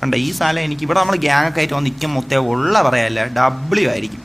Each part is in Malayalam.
കണ്ട ഈ സ്ഥലം എനിക്ക് ഇവിടെ നമ്മൾ ഗ്യാങ് ഒക്കെ ആയിട്ട് വന്ന് നിൽക്കാൻ മൊത്തം ഉള്ള പറയാല്ല ഡബ്ല്യു ആയിരിക്കും.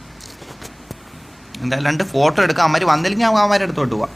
എന്തായാലും രണ്ട് ഫോട്ടോ എടുക്കാം അമ്മര് വന്നില്ലെങ്കിൽ ഞാൻ അമ്മമാരെ അടുത്തോട്ട് പോവാം.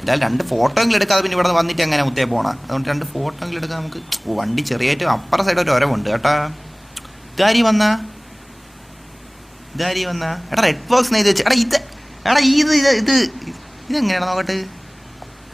എന്തായാലും രണ്ട് ഫോട്ടോ എങ്കിലും എടുക്കാതെ പിന്നെ ഇവിടെ വന്നിട്ട് എങ്ങനെ മുത്തേ പോകണം അതുകൊണ്ട് രണ്ട് ഫോട്ടോ എങ്കിലും എടുക്കാം നമുക്ക് ഓ വണ്ടി ചെറിയായിട്ട് അപ്പുറ സൈഡ് ഒരു ഒരവുണ്ട് കേട്ടാ. ഇതാരി വന്ന? ഇതാരി വന്ന? എടാ റെഡ് ബോക്സ് നെയ്ത് വെച്ച് എടാ ഇത് എടാ ഇത് ഇത് ഇത് ഇതെങ്ങനെയാണ് നോക്കട്ടെ?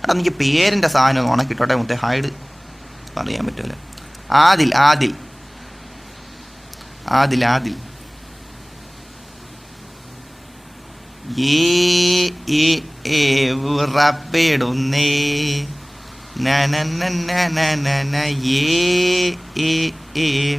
എടാ എനിക്ക് പേരിന്റെ സാധനം ഉണക്കിട്ടോട്ടെ മുത്തേ ഹൈഡ് പറയാൻ പറ്റുമല്ലോ ആദിൽ ആദിൽ. ആദിൽ ആദിൽ. ഏ ഏ ഏ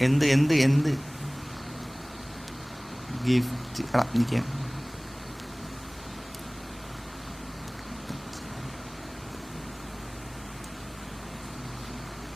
എന്ത് എന്ത് എന്ത്? ഗിഫ്റ്റ്. അടാ എനിക്ക് ന ന ന ന ന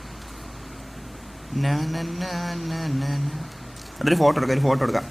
ന. എടാ, ഒരു ഫോട്ടോ എടുക്കാം ഒരു ഫോട്ടോ എടുക്കാം.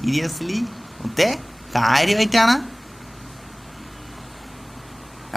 സീരിയസ്ലി മുത്തേ കാര്യമായിട്ടാണ്?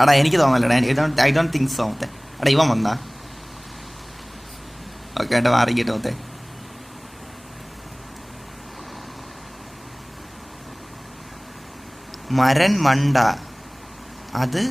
എടാ എനിക്ക് തോന്നലടാ ഐ ഡോണ്ട് തിങ്ക് സോ മുത്തേ. എടാ ഇവൻ വന്നാ. ഓക്കെ ഏട്ടാ മാറിക്കിട്ട് മുത്തേ. മരൻ മണ്ട. അത്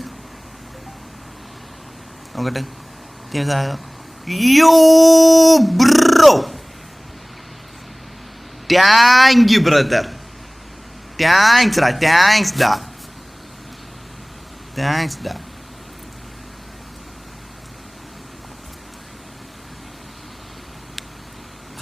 നോക്കട്ടെ. Yo bro. Thank you brother thanks ഡാ താങ്ക്സ് ഡാ താങ്ക്സ് ഡാ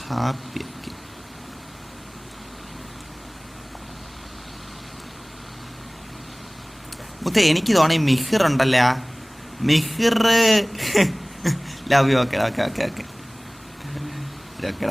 ഹാപ്പി ഓക്കെ മുത്തേ എനിക്ക് തോന്നി മിഹിർ ഉണ്ടല്ല Mihir. Love you okay okay okay okay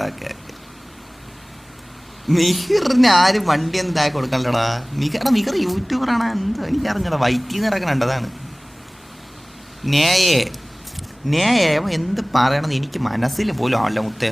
okay മിഹിറിന് ആരും വണ്ടി ഒന്നും ഇതാക്കി കൊടുക്കണല്ലോടാ. മിഹിറ മിഹിർ യൂട്യൂബറാണ് എന്തോ? എനിക്ക് അറിഞ്ഞടാ നടക്കണുണ്ട് അതാണ്. നേയെ നേയെ എന്ത് പറയണമെന്ന് എനിക്ക് മനസ്സിൽ പോലും ആണല്ലോ മുത്തേ.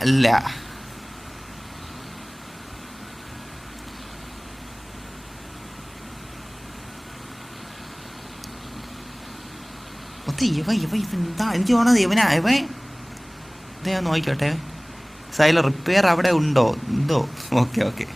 അല്ല. ഇവ ഇവ ഇവ എന്താ? എനിക്ക് തോന്നുന്നത് ഇവനാ ഇവ ഇത് ഞാൻ നോക്കിക്കോട്ടെ. സൈല റിപ്പയർ അവിടെ ഉണ്ടോ? എന്തോ? Okay okay.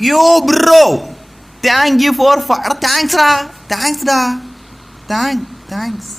Yo bro! Thank you for thanks thanks ഡാ താങ്ക് താങ്ക്സ്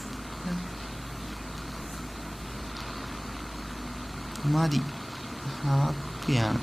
മതി. ഹാപ്പിയാണ്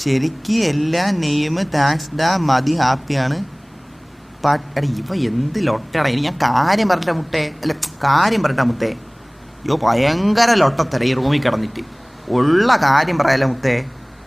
ശരിക്ക് എല്ലാ നെയ്മ് താങ്ക്സ് ഡാ മതി ഹാപ്പിയാണ് പട്ട് ഇവ എന്ത് ലൊട്ടടാ? ഇനി ഞാൻ കാര്യം പറഞ്ഞ മുട്ടേ. അല്ല കാര്യം പറഞ്ഞ മുത്തേ. അയ്യോ ഭയങ്കര ലൊട്ടത്തര ഈ റൂമിൽ കിടന്നിട്ട്. ഉള്ള കാര്യം പറയാലോ മുത്തേ.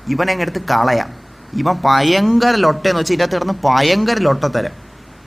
ഇവനെ കളയാം? ഇവൻ ഭയങ്കര ലൊട്ടയെന്ന് വെച്ചാൽ ഇതിനകത്ത് കിടന്ന് ഭയങ്കര ലൊട്ട തരാം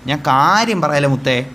ഞാൻ കാര്യം പറയാലോ മുത്തേ.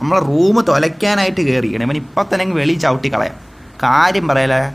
നമ്മളെ റൂം തൊലയ്ക്കാനായിട്ട് കയറിയാണ് ഇവൻ ഇപ്പം തന്നെ വെളി ചവിട്ടി കളയാം. കാര്യം പറയാലേ.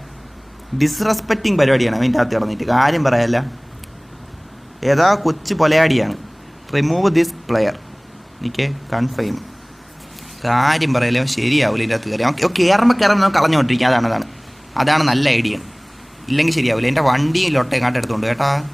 ഡിസ്റെസ്പെക്റ്റിംഗ് പരിപാടിയാണ് അവന്റെ അകത്ത് കിടന്നിട്ട്. കാര്യം പറയാല. ഏതാ കൊച്ചു പൊലയാടിയാണ്. റിമൂവ് ദിസ് പ്ലെയർ എനിക്ക് കൺഫേം കാര്യം പറയല്ലേ ശരിയാവില്ല ഇതിന്റെ അകത്ത് കയറി അവൻ കയറുമ്പോൾ കയറുമ്പോൾ നമുക്ക് കളഞ്ഞുകൊണ്ടിരിക്കുക അതാണ് അതാണ്. അതാണ് നല്ല ഐഡിയ ഇല്ലെങ്കിൽ ശരിയാവില്ല. എന്റെ വണ്ടിയും ലൊട്ട എങ്ങാട്ട് എടുത്തോണ്ട് കേട്ടാ.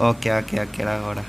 ഓക്കെ ഓക്കെ ഓക്കെ ഡാ ഓടാ.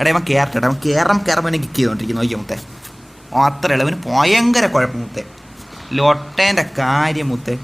എടാ ഇവൻ കയറട്ടെ കയറാം കയറാൻ എന്നെ കിക്ക് ചെയ്തോണ്ടിരിക്കുന്നു. നോക്കിയ മുത്തേ. അത്രയുള്ള അവന് ഭയങ്കര കുഴപ്പം മുത്തേ. ലൊട്ടേന്റെ കാര്യം മുത്തേ.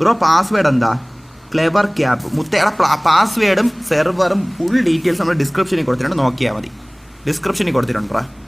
ബ്രോ പാസ്വേഡ് എന്താ? ക്ലെവർ ക്യാപ്പ് മുത്തേ എടാ പാസ്വേഡും സെർവറും ഫുൾ ഡീറ്റെയിൽസ് നമ്മൾ ഡിസ്ക്രിപ്ഷനിൽ കൊടുത്തിട്ടുണ്ട്. നോക്കിയാൽ മതി. ഡിസ്ക്രിപ്ഷനിൽ കൊടുത്തിട്ടുണ്ടാ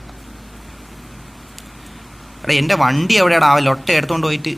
എടാ എന്റെ വണ്ടി എവിടെയാടാ? അവൻ ലൊട്ട എടുത്തുകൊണ്ട് പോയിട്ട്.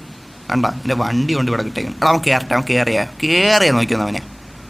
കണ്ട എന്റെ വണ്ടി കൊണ്ട് ഇവിടെ കിട്ടേക്കും എടാ അവൻ കയറട്ടെ അവൻ കയറിയാ കയറിയാ നോക്കിയൊന്നു അവനെ.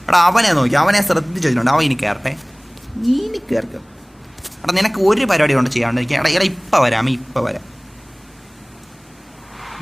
എടാ അവനെ നോക്കി അവനെ ശ്രദ്ധിച്ചിട്ടുണ്ട് അവൻ ഇനി കയറട്ടെ ഇനി കയറിക്കും എടാ നിനക്ക് ഒരു പരിപാടി കൊണ്ട് ചെയ്യാണ്ടിരിക്കുക എടാ എടാ ഇപ്പം വരാം ഇപ്പം വരാം.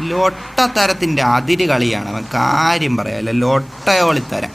ലൊട്ടത്തരത്തിന്റെ അതിര് കളിയാണ് അവൻ. കാര്യം പറയാല്ല ലൊട്ടയോളിത്തരം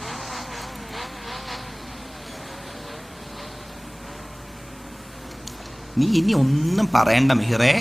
നീ ഇനി ഒന്നും പറയണ്ട മിഹിറേ.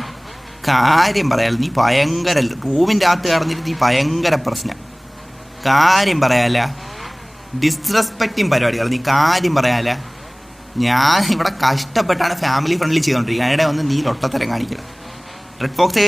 കാര്യം പറയാല്ല നീ ഭയങ്കര റൂമിന്റെ അകത്ത് കടന്നിട്ട് നീ ഭയങ്കര പ്രശ്നം. കാര്യം പറയാല ഡിസ്റെസ്പെക്റ്റിങ് പരിപാടികൾ നീ കാര്യം പറയാല ഞാൻ ഇവിടെ കഷ്ടപ്പെട്ടാണ് ഫാമിലി ഫ്രണ്ട്ലി ചെയ്തുകൊണ്ടിരിക്കുക അതിനിടെ ഒന്ന് നീ ലൊട്ടത്തരം കാണിക്കണം. റെഡ് ഫോക്സ്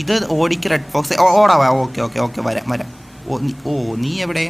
ഇത് ഓടിക്ക് റെഡ് ഫോക്സ് ഓടാവാ ഓക്കെ ഓക്കെ ഓക്കെ വരാം വരാം. ഓ നീ ഓ നീ എവിടെ?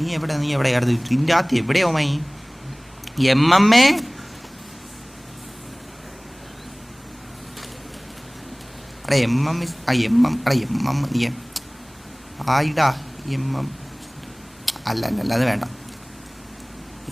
നീ എവിടെ നീ എവിടെ ആയിരുന്നു ഇതിന്റെ അകത്ത് എവിടെയോ മൈ എം എം എ? അടേ എം എം ആ എം എം എം എം നീ ആയിടാ എം എം. അല്ല അല്ല അല്ല അത് വേണ്ട.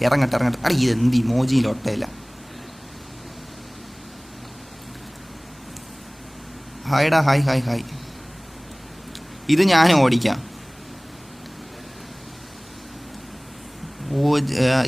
ഇറങ്ങട്ടെ ഇറങ്ങട്ടെ. അട ഇത് എന്ത് ഇമോജിയിൽ ഒട്ടയില്ല ഹായ്ടാ ഹായ് ഹായ് ഹായ്. ഇത് ഞാൻ ഓടിക്കാം.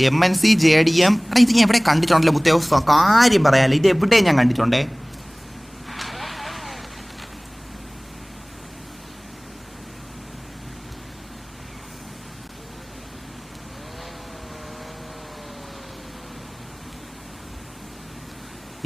M N C J D M. എടാ ഇത് ഞാൻ എവിടെ കണ്ടിട്ടുണ്ടല്ലോ മുത്തേ കാര്യം പറയാമല്ലോ ഇത് എവിടെ ഞാൻ കണ്ടിട്ടുണ്ടേ?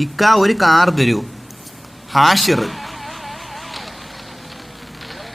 ഇക്ക ഒരു കാർ തരൂ. ഹാഷിർ.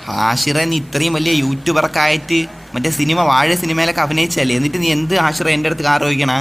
ഹാഷിറൻ ഇത്രയും വലിയ യൂട്യൂബറൊക്കെ ആയിട്ട് മറ്റേ സിനിമ വാഴ സിനിമയിലൊക്കെ അഭിനയിച്ചല്ലേ? എന്നിട്ട് നീ എന്ത് ഹാഷിറ എന്റെ അടുത്ത് കാർ ചോദിക്കണ?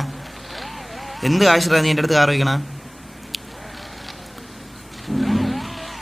എന്ത് ഹാഷിറ നീ എന്റെ അടുത്ത് കാർ ചോദിക്കണ?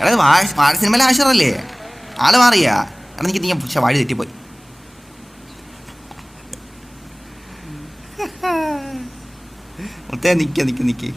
എടാ വാഴ വാഴ സിനിമയിലെ ഹാഷിറല്ലേ? ആൾ മാറിയാ. എടാ എനിക്ക് നീ പക്ഷെ വാഴ തെറ്റിപ്പോയി. മുത്തേ നിൽക്കുക നിൽക്കുക നിൽക്കുക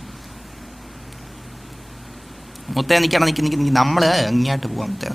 മുത്തേ നിൽക്കണം നിൽക്കി നിൽക്കി നിൽക്കി നമ്മൾ അങ്ങോട്ട് പോവാം മുത്തേ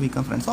ബിക്കം ഫ്രണ്ട്സ്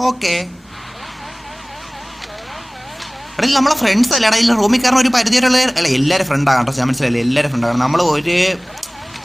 നമ്മളെ ഫ്രണ്ട്സ് അല്ലേടാ ഇല്ല റൂമിൽ കാരണം ഒരു പരിധി വരെയുള്ള അല്ല എല്ലാവരും ഫ്രണ്ടാകാം കേട്ടോ ഞാൻ മനസ്സിലായില്ല? എല്ലാവരും ഫ്രണ്ടാകണം നമ്മൾ ഒരു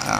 ആ,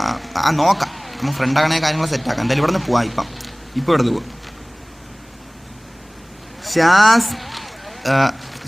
നോക്കാം. നമ്മൾ ഫ്രണ്ടാകണേ കാര്യങ്ങൾ സെറ്റാക്കാം എന്തായാലും ഇവിടെ നിന്ന് പോവാം ഇപ്പം. ഇപ്പോൾ ഇവിടെ നിന്ന് പോവാം. ഷാസ്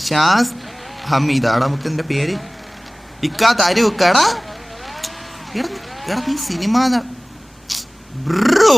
ഷാസ് ഹമീദാടാ മുത്തന്റെ പേര്. ഇക്കാ തരി ഇക്കാടാ. എടാ നീ സിനിമ ബ്രോ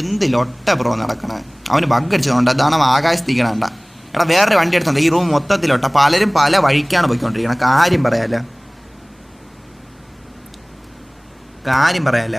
എന്ത് ലൊട്ട ബ്രോ നടക്കണേ. അവന് ബഗ് അടിച്ചതുകൊണ്ട് അതാണ് അവൻ ആകാശത്തിക്കണണ്ട എടാ വേറൊരു വണ്ടി എടുത്തുണ്ട്. ഈ റൂം മൊത്തത്തിലോട്ട. പലരും പല വഴിക്കാണ് പോയിക്കൊണ്ടിരിക്കണം. കാര്യം പറയാല കാര്യം പറയാല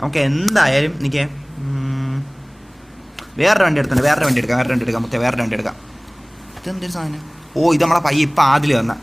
നമുക്ക് എന്തായാലും എനിക്ക് വേറൊരു വണ്ടി എടുത്തുണ്ട് വേറെ വണ്ടി എടുക്കാം വേറെ വണ്ടി എടുക്കാം മൊത്തം വേറെ വണ്ടി എടുക്കാം. ഇതെന്തൊരു സാധനം? ഓ ഇത് നമ്മളെ പയ്യ ഇപ്പം ആദ്യ വന്ന.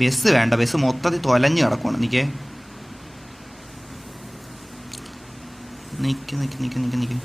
ബസ് വേണ്ട ബസ് മൊത്തത്തിൽ തൊലഞ്ഞ് കിടക്കുവാണ്. നിക്കേ. നിക്ക് നിക്ക് നിക്ക് നിക്ക് നിക്ക്.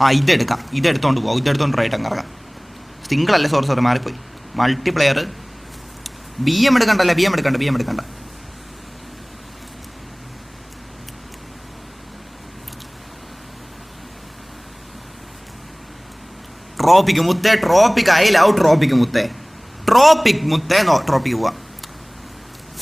ആ ഇതെടുക്കാം ഇതെടുത്തോണ്ട് പോവാം. ഇതെടുത്തോണ്ട് റൈറ്റ് അങ്ങ് ഇറങ്ങാം. സിംഗിൾ അല്ലേ? സോറി സോറി മാറിപ്പോയി. മൾട്ടിപ്ലെയർ ബി എം എടുക്കണ്ടല്ലേ? ബി എം എടുക്കണ്ട ബി എം എടുക്കണ്ട. ട്രോപ്പിക് മുത്തേ ട്രോപ്പിക് ഐ ലവ് ട്രോപ്പിക് മുത്തേ. ട്രോപ്പിക് മുത്തേ നോ ട്രോപ്പിക് പോവാം.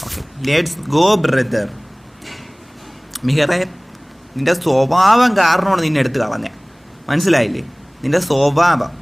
ഓക്കെ ലെറ്റ്സ് ഗോ ബ്രദർ മിഹറെ നിന്റെ സ്വഭാവം കാരണമാണ് നിന്നെ എടുത്ത് കളഞ്ഞത് മനസ്സിലായില്ലേ? നിന്റെ സ്വഭാവം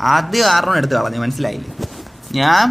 അത് കാരണം എടുത്ത് കളഞ്ഞു മനസ്സിലായില്ലേ? ഞാൻ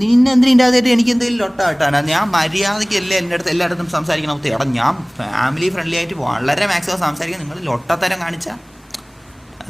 നിന്നെ എന്തിനാ ആദ്യമായിട്ട് എനിക്ക് എന്തെങ്കിലും ലൊട്ടാട്ടാണ് ഞാൻ മര്യാദയ്ക്ക് എല്ലാം എന്റെ അടുത്ത് എല്ലായിടത്തും സംസാരിക്കണം. എടാ ഞാൻ ഫാമിലി ഫ്രണ്ട്ലി ആയിട്ട് വളരെ മാക്സിമം സംസാരിക്കാൻ നിങ്ങൾ ലൊട്ടത്തരം കാണിച്ചാൽ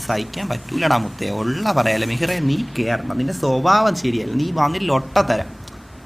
സഹിക്കാൻ പറ്റൂലടാ മുത്തേ. ഉള്ള പറയാലോ മിഹിറെ നീ കയറണം നിന്റെ സ്വഭാവം ശരിയല്ല. നീ വന്നിട്ട്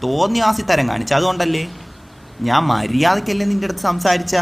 തോന്നിയാസി തരം കാണിച്ച. അതുകൊണ്ടല്ലേ? ഞാൻ മര്യാദക്കല്ലേ നിന്റെ അടുത്ത് സംസാരിച്ച?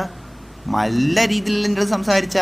നല്ല രീതിയിലല്ലേ നിന്റെ അടുത്ത് സംസാരിച്ച?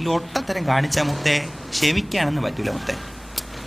ലൊട്ടത്തരം കാണിച്ച മുത്തേ. ക്ഷമിക്കാണെന്ന് പറ്റൂല മുത്തേ.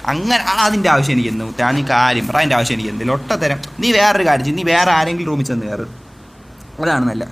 അങ്ങനെ ആ അതിന്റെ ആവശ്യം എനിക്ക് എന്ത് മുത്തേ? ആ നീ കാര്യം പറ. അതിന്റെ ആവശ്യം എനിക്ക് എന്ത്? ലൊട്ടത്തരം നീ വേറൊരു കാര്യം ചെയ്യും. നീ വേറെ ആരെങ്കിലും റൂമിൽ ചെന്ന് കയറ് അതാണ് നല്ല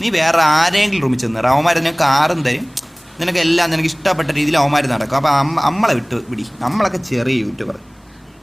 നീ വേറെ ആരെങ്കിലും റൂമിൽ ചെന്ന് കയറ് അവന്മാരെ കാറും തരും. നിനക്ക് എല്ലാം നിനക്ക് ഇഷ്ടപ്പെട്ട രീതിയിൽ അവന്മാർ നടക്കും. അപ്പോൾ അമ്മ നമ്മളെ വിട്ട് പിടി നമ്മളൊക്കെ ചെറിയ യൂട്യൂബർ.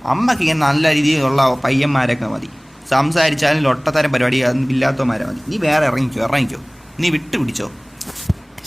അമ്മയ്ക്ക് ഇങ്ങനെ നല്ല രീതിയിലുള്ള പയ്യന്മാരൊക്കെ മതി. സംസാരിച്ചാലും ലൊട്ടത്തരം പരിപാടി ഇല്ലാത്തവന്മാരെ മതി. നീ വേറെ ഇറങ്ങിക്കോ ഇറങ്ങിക്കോ. നീ വിട്ട് പിടിച്ചോ.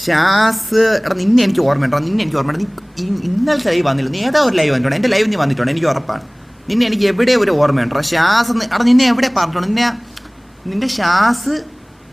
ഷാസ് എടാ നിന്നെ എനിക്ക് ഓർമ്മയുണ്ടോ നിന്നെ എനിക്ക് ഓർമ്മയുണ്ട്. നീ ഇന്നലത്തെ ലൈവ് വന്നില്ല. നീ ഏതാ ഒരു ലൈവ് വന്നിട്ടുണ്ട് എന്റെ ലൈവ് നീ വന്നിട്ടുണ്ട്? എനിക്ക് ഉറപ്പാണ്. നിന്നെ എനിക്ക് എവിടെ ഒരു ഓർമ്മയുണ്ടോ? ഷാസ് എടാ നിന്നെ എവിടെ പറഞ്ഞിട്ടുണ്ട്? നിന്നെ നിന്റെ ഷാസ്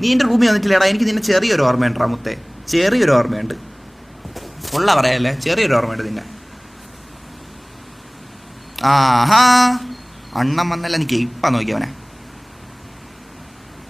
നീ എന്റെ റൂമിൽ വന്നിട്ടില്ല. എടാ എനിക്ക് നിന്നെ ചെറിയൊരു ഓർമ്മയുണ്ടോ മുത്തേ. ചെറിയൊരു ഓർമ്മയുണ്ട്. ഉള്ള പറയാല്ലേ? ചെറിയൊരു ഓർമ്മയുണ്ട് നിന്നെ. ആഹാ. അണ്ണം വന്നല്ല എനിക്ക് ഇപ്പം നോക്കിയവനെ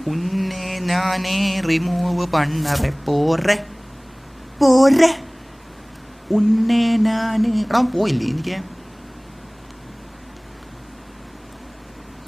ഉന്നെ ഞാനേ റിമൂവ് പണ്ണറെ പോരെ. പോരെ. ഉന്നെ ഞാൻ എടാ പോയില്ലേ? എനിക്ക്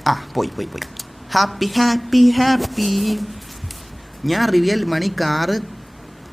ആ പോയി പോയി പോയി. Happy happy happy. ഞാൻ റിയൽ മണി കാറ്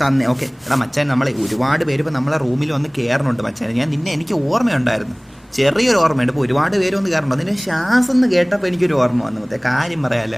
തന്നെ. ഓക്കെ എടാ മച്ചാൻ നമ്മളെ ഒരുപാട് പേര് ഇപ്പോൾ നമ്മളെ റൂമിൽ വന്ന് കയറുന്നുണ്ട് മച്ചാൻ ഞാൻ നിന്നെ എനിക്ക് ഓർമ്മയുണ്ടായിരുന്നു. ചെറിയൊരു ഓർമ്മയുണ്ട്. ഇപ്പോൾ ഒരുപാട് പേര് വന്ന് കയറുന്നുണ്ട് അതിന്റെ ശ്വാസം എന്ന് കേട്ടപ്പോൾ എനിക്കൊരു ഓർമ്മ വന്നു മറ്റേ കാര്യം പറയാല്ല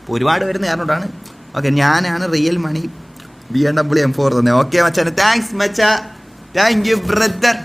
ഇപ്പോൾ ഒരുപാട് പേര് കയറണോണ്ടാണ് ഓക്കെ ഞാനാണ് real money B M W M four തന്നെ. ഓക്കെ മച്ചാൻ താങ്ക്സ് മച്ച. താങ്ക് യു ബ്രദർ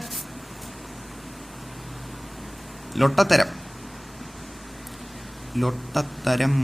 ലൊട്ടത്തരം. ലൊട്ടത്തരം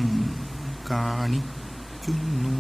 കാണിക്കുന്നു.